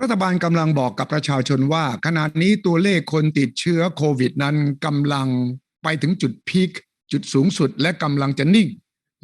รัฐบาลกำลังบอกกับประชาชนว่า ขณะนี้ตัวเลขคนติดเชื้อโควิดนั้นกำลังไปถึงจุดพีคจุดสูงสุด และกำลังจะนิ่ง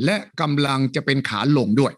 และกำลังจะเป็นขาลงด้วย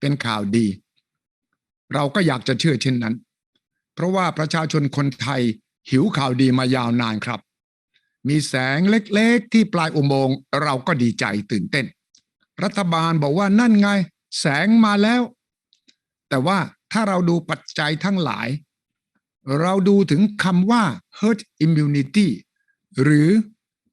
เป็นข่าวดี เราก็อยากจะเชื่อเช่นนั้น เพราะว่าประชาชนคนไทยหิวข่าวดีมายาวนานครับ มีแสงเล็กๆ ที่ปลายอุโมงค์เราก็ดีใจตื่นเต้น รัฐบาลบอกว่านั่นไง แสงมาแล้ว แต่ว่า ถ้าเราดูปัจจัยทั้งหลาย เราดูถึงคำว่า herd immunity หรือ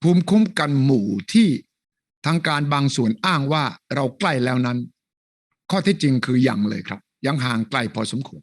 ภูมิคุ้มกันหมู่ที่ทางการบางส่วนอ้างว่าเราใกล้แล้วนั้น ข้อที่จริงคือยังเลยครับ ยังห่างไกลพอสมควร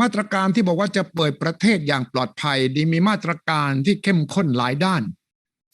มาตรการที่บอกว่าจะเปิดประเทศอย่างปลอดภัยดีมีมาตรการที่เข้มข้นหลายด้าน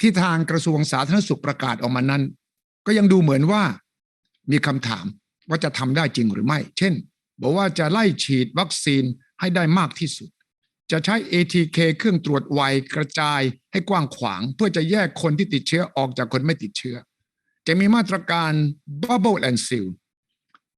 ที่ทางกระทรวงสาธารณสุขประกาศออกมานั้น ก็ยังดูเหมือนว่ามีคำถามว่าจะทำได้จริงหรือไม่ เช่น บอกว่าจะไล่ฉีดวัคซีนให้ได้มากที่สุด จะใช้ ATK เครื่องตรวจไวกระจายให้กว้างขวาง เพื่อจะแยกคนที่ติดเชื้อออกจากคนไม่ติดเชื้อ จะมีมาตรการ Bubble and Seal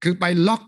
คือไปล็อก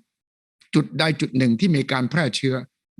จุดใดจุดหนึ่งที่มีการแพร่เชื้อ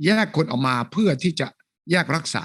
แยกคนออกมาเพื่อที่จะแยกรักษา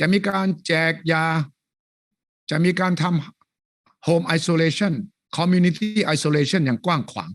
จะมีการแจกยา จะมีการทำ Home Isolation Community Isolation อย่างกว้างขวาง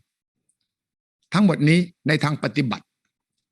ทั้งหมดนี้ในทางปฏิบัติ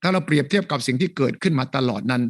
ถ้าเราเปรียบเทียบกับสิ่งที่เกิดขึ้นมาตลอดนั้น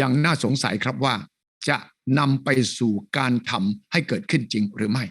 ยังน่าสงสัยครับว่า จะนำไปสู่การทำให้เกิดขึ้นจริงหรือไม่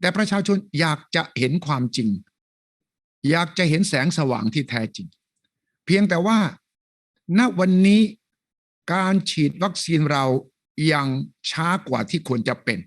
แต่ประชาชนอยากจะเห็นความจริง อยากจะเห็นแสงสว่างที่แท้จริง เพียงแต่ว่า ณวันนี้การฉีดวัคซีนเรายังช้ากว่าที่ควรจะเป็น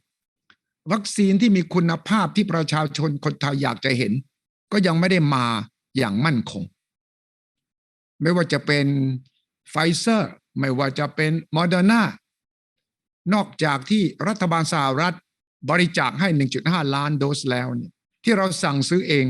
วัคซีนที่มีคุณภาพที่ประชาชนคนไทยอยากจะเห็น ก็ยังไม่ได้มาอย่างมั่นคง ไม่ว่าจะเป็นไฟเซอร์ ไม่ว่าจะเป็นโมเดอร์นานอกจากที่รัฐบาลสหรัฐบริจาคให้ 1.5 ล้านโดสแล้วเนี่ยที่เราสั่งซื้อเอง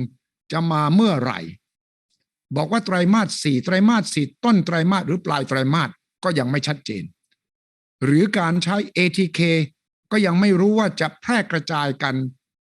จะมาเมื่อไหร่ บอกว่าไตรมาสสี่ไตรมาสสี่ต้นไตรมาสหรือปลายไตรมาสก็ยังไม่ชัดเจน หรือการใช้ ATK ก็ยังไม่รู้ว่าจะแพร่กระจายกัน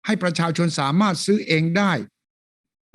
ให้ประชาชนสามารถซื้อเองได้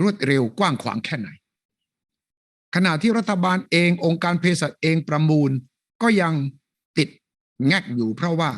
รวดเร็วกว้างขวางแค่ไหน ขณะที่รัฐบาลเององค์การเภสัชเองประมูล ก็ยังติดแงกอยู่เพราะว่า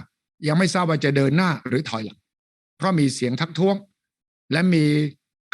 ยังไม่ทราบว่าจะเดินหน้าหรือถอยหลัง เพราะมีเสียงทักท้วง และมี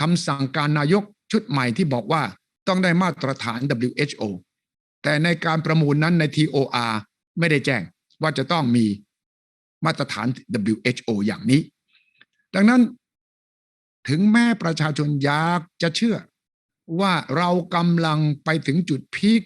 คำสั่งการนายกชุดใหม่ที่บอกว่าต้องได้มาตรฐาน WHO แต่ในการประมูลนั้นใน TOR ไม่ได้แจ้งว่าจะต้องมีมาตรฐาน WHO อย่างนี้ ดังนั้น ถึงแม้ประชาชนอยากจะเชื่อ ว่าเรากำลังไปถึงจุดพีค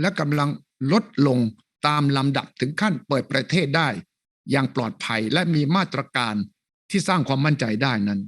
และกำลังลดลงตามลำดับถึงขั้นเปิดประเทศได้ อย่างปลอดภัยและมีมาตรการที่สร้างความมั่นใจได้นั้น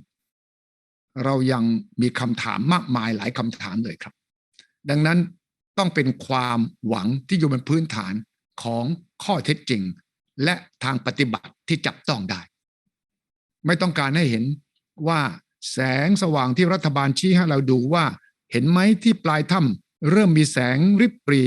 เรายังมีคำถามมากมายหลายคำถามเลยครับ ดังนั้นต้องเป็นความหวังที่อยู่บนพื้นฐานของข้อเท็จจริง และทางปฏิบัติที่จับต้องได้ ไม่ต้องการให้เห็นว่า แสงสว่างที่รัฐบาลชี้ให้เราดูว่า เห็นไหมที่ปลายถ้ำเริ่มมีแสงริบปรี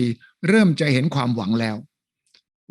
เริ่มจะเห็นความหวังแล้ว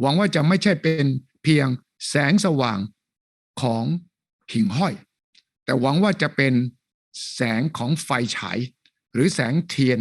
หวังว่าจะไม่ใช่เป็นเพียงแสงสว่างของหิ่งห้อย แต่หวังว่าจะเป็นแสงของไฟฉาย หรือแสงเทียน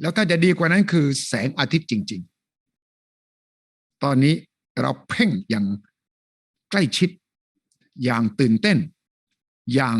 แล้วถ้าจะดีกว่านั้นคือแสงอาทิตย์จริง ๆ ตอนนี้เราเพ่งอย่างใกล้ชิด อย่างตื่นเต้น อย่าง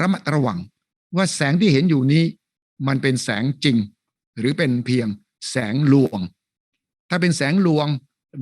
ระมัดระวังว่าแสงที่เห็นอยู่นี้ มันเป็นแสงจริง หรือเป็นเพียงแสงลวง ถ้าเป็นแสงลวง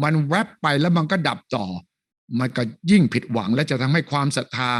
มันแวบไปแล้วมันก็ดับต่อ มันก็ยิ่งผิดหวังและจะทำให้ความศรัทธา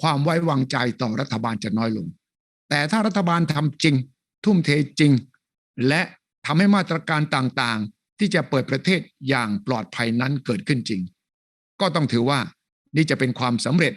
ความไว้วางใจต่อรัฐบาลจะน้อยลง แต่ถ้ารัฐบาลทำจริง ทุ่มเทจริง และทำให้มาตรการต่างๆ ที่จะเปิดประเทศอย่างปลอดภัยนั้นเกิดขึ้นจริง ก็ต้องถือว่านี่จะเป็นความสำเร็จ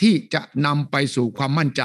ที่จะนำไปสู่ความมั่นใจ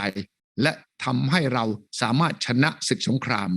และทำให้เราสามารถชนะศึกสงคราม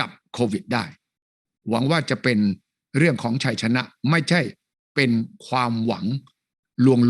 กับโควิดได้ หวังว่าจะเป็นเรื่องของชัยชนะไม่ใช่เป็นความหวัง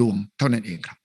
ลวงๆเท่านั้นเองครับ